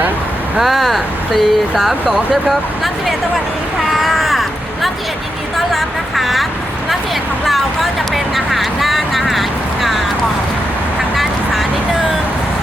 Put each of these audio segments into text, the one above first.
นะห้าสี่สามสองเทปครับ รับสิบเอ็ดสวัสดีค่ะ รับสิบเอ็ดยินดีต้อนรับนะคะ รับสิบเอ็ดของเราก็จะเป็นอาหารด้านอาหารอ่าออกทางด้านอีสานนิดนึง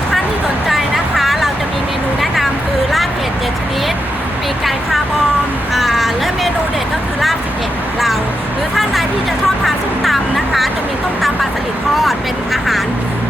ท่านที่สนใจนะคะ เราจะมีเมนูแนะนำคือลาบเห็ดเจ็ดชนิด ปีกไก่คาร์บอมอ่าและเมนูเด็ดก็คือลาบ11ของเรา หรือท่านใดที่จะชอบทานส้มตำนะคะ จะมีส้มตำปลาสลิดทอดเป็นอาหาร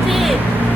ที่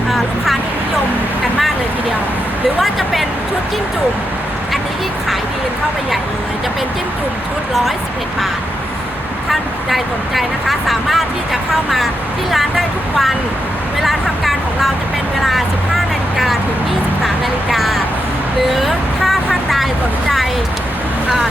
อ่าลูกค้ามีนิยมกันมากเลยทีเดียว หรือว่าจะเป็นชุดจิ้มจุ่ม อันนี้ยิ่งขายดีเข้าไปใหญ่เลย จะเป็นจิ้มจุ่มชุด 111 บาท ท่านใดสนใจนะคะ สามารถที่จะเข้ามาที่ร้านได้ทุกวัน เวลาทำการของเราจะเป็นเวลา 15 นาฬิกาถึง 23 นาฬิกา หรือถ้าท่านใดสนใจ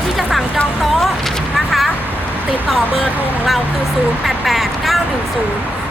ที่จะสั่งจองโต๊ะนะคะ ติดต่อเบอร์โทรของเราคือ 088 910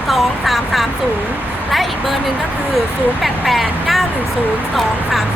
2330 และอีกเบอร์หนึ่งก็คือ 088 910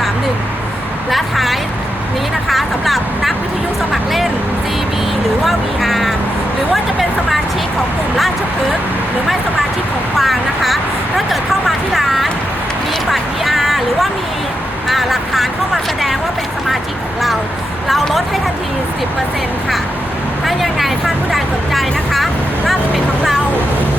2331 และท้ายนี้นะคะสำหรับนักวิทยุสมัครเล่น CB หรือว่า VR หรือว่าจะเป็นสมาชิกของกลุ่มราชพฤกษ์หรือไม่สมาชิกของฟางนะคะ ถ้าเกิดเข้ามาที่ร้านมีบัตร VR หรือว่ามีหลักฐานเข้ามาแสดงว่าเป็นสมาชิกของเรา เราลดให้ทันที 10%ค่ะ ถ้ายังไง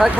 Okay.